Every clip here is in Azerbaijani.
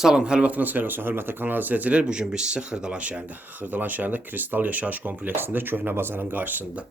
Salam, hər vaxtınız xeyir olsun, hörmətli kanal izləyicilər. Bu gün biz sizə Xırdalan şəhərində, Xırdalan şəhərində Kristal yaşayış kompleksində köhnə bazarın qarşısında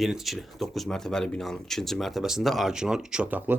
yeni tikili 9 mərtəbəli binanın ikinci mərtəbəsində orijinal 2 otaqlı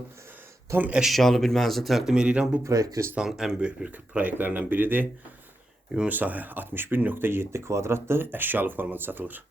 tam əşyalı bir mənzil təqdim edirəm. Bu proyekt Kristalın ən böyük bir proyektlərindən biridir. Ümumi sahə 61.7 kvadratdır, əşyalı formada satılır.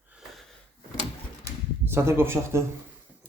Sata qovşaqdır.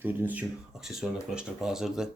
Gördüyünüz kimi aksesuarlar quraşdırıb hazırdır.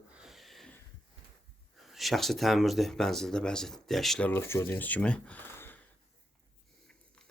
Şəxsi təmirdir, bənzildə bəzi dəyişikliklər olur gördüyünüz kimi.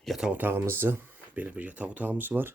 Yataq otağımızdır. Belə bir yataq otağımız var.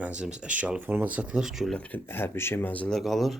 Mənzilimiz əşyalı formada satılır. Görülən bütün hər bir şey mənzildə qalır.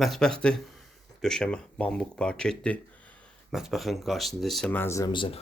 Mətbəxdir. Döşəmə bambuq parketdir. Mətbəxin qarşısında isə mənzilimizin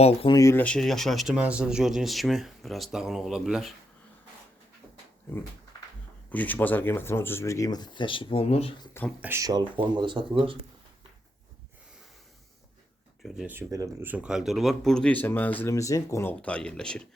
balkonu yerləşir. Yaşayışlı mənzil gördüyünüz kimi biraz dağınıq ola bilər. Bugünkü bazar qiymətinə ucuz bir qiymətə təklif olunur. Tam əşyalı formada satılır. Gördüyünüz kimi belə bir uzun koridoru var. Burada isə mənzilimizin qonaq otağı yerləşir.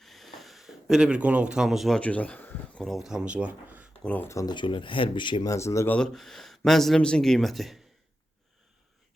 Belə bir qonaq otağımız var, gözəl qonaq otağımız var. Qonaq otağında görülən hər bir şey mənzildə qalır. Mənzilimizin qiyməti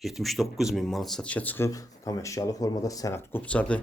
79 min manat satışa çıxıb. Tam əşyalı formada sənəd qopçadır.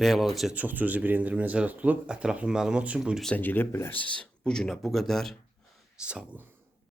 Real alıcıya çox cüzi bir endirim nəzərdə tutulub. Ətraflı məlumat üçün buyurub zəng eləyə bilərsiniz. Bucuna bu kadar. Sağ olun.